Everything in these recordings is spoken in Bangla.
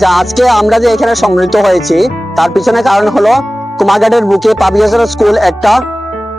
যে আজকে আমরা যে এখানে সম্মিলিত হয়েছি, তার পিছনে কারণ হলো কুমারঘাটের বুকে পাবিয়াসরা স্কুল একটা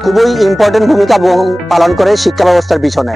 খুবই ইম্পর্টেন্ট ভূমিকা পালন করে শিক্ষা ব্যবস্থার পিছনে।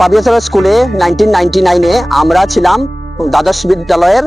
পাবিয়াসরা স্কুলে নাইনটিন নাইনটি নাইনে আমরা ছিলাম দ্বাদশ বিদ্যালয়ের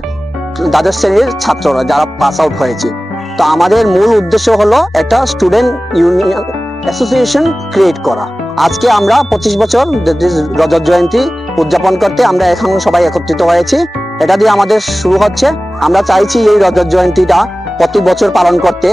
দ্বাদশ শ্রেণির ছাত্ররা যারা পাস আউট হয়েছে। তো আমাদের মূল উদ্দেশ্য হলো একটা স্টুডেন্ট ইউনিয়ন অ্যাসোসিয়েশন ক্রিয়েট করা। আজকে আমরা পঁচিশ বছর রজত জয়ন্তী উদযাপন করতে আমরা এখন সবাই একত্রিত হয়েছি। এটা দিয়ে আমাদের শুরু হচ্ছে। আমরা চাইছি এই রজত জয়ন্তীটা প্রতি বছর পালন করতে।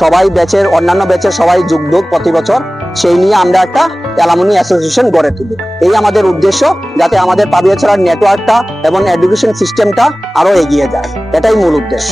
সবাই ব্যাচের, অন্যান্য ব্যাচের সবাই যোগ প্রতি বছর। সেই নিয়ে আমরা একটা অ্যালামনি অ্যাসোসিয়েশন গড়ে তুলি এই আমাদের উদ্দেশ্য যাতে আমাদের পাবিয়াছড়ার নেটওয়ার্কটা এবং এডুকেশন সিস্টেমটা আরও এগিয়ে যায়। এটাই মূল উদ্দেশ্য।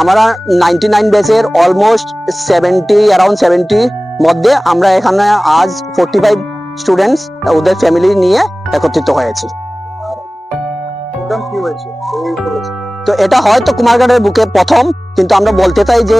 আমরা নাইনটি নাইন ব্যাচের অলমোস্ট সেভেন্টি অ্যারাউন্ড সেভেন্টি মধ্যে আমরা এখানে আজ ফোর্টি ফাইভ স্টুডেন্টস ওদের ফ্যামিলি নিয়ে একত্রিত হয়েছি। তো এটা হয়তো কুমারঘাটের বুকে প্রথম, কিন্তু আমরা বলতে চাই যে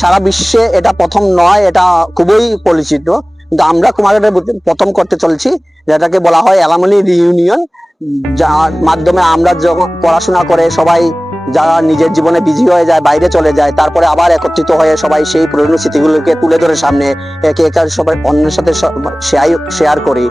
সারা বিশ্বে এটা প্রথম নয়, এটা খুবই পরিচিত। কিন্তু আমরা কুমারঘাটের বুকে প্রথম করতে চলছি, যেটাকে বলা হয় অ্যালামনি রিইউনিয়ন, যার মাধ্যমে আমরা যখন পড়াশোনা করে সবাই যারা নিজের জীবনে বিজি হয়ে যায়, বাইরে চলে যায়, তারপরে আবার একত্রিত হয়ে সবাই সেই পুরনো স্মৃতিগুলোকে তুলে ধরে সামনে, একে একে সবাই অন্যের সাথে শেয়ার করি।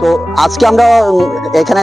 তো আজকে আমরা এখানে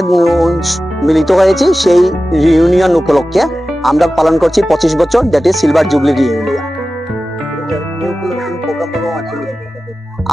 মিলিত হয়েছি সেই রিউনিয়ন উপলক্ষে। আমরা পালন করছি পঁচিশ বছর ইজ সিলভার জুবলি রিউনিয়ন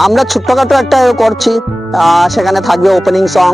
আমরা ছোট্টখাটো একটা করছি সেখানে থাকবে ওপেনিং সং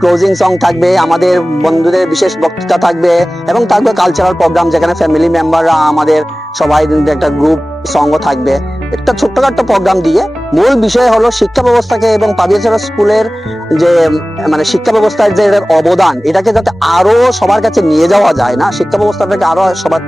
ক্লোজিং সং থাকবে, আমাদের বন্ধুদের বিশেষ বক্তৃতা থাকবে, এবং থাকবে কালচারাল প্রোগ্রাম যেখানে ফ্যামিলি মেম্বাররা আমাদের সবাই, একটা গ্রুপ সঙ্গ থাকবে। একটা ছোট্টখাট্ট প্রোগ্রাম দিয়ে মূল বিষয় হলো শিক্ষা ব্যবস্থাকে এবং পাবিয়াছড়া স্কুলের যে মানে শিক্ষা ব্যবস্থার যে অবদান, এটাকে যাতে আরও সবার কাছে নিয়ে যাওয়া যায় না, শিক্ষা ব্যবস্থাটাকে আরও সবার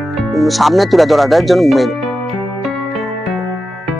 সামনে তুলে ধরাটার জন্য main